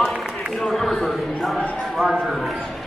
Mike Taylor Roger.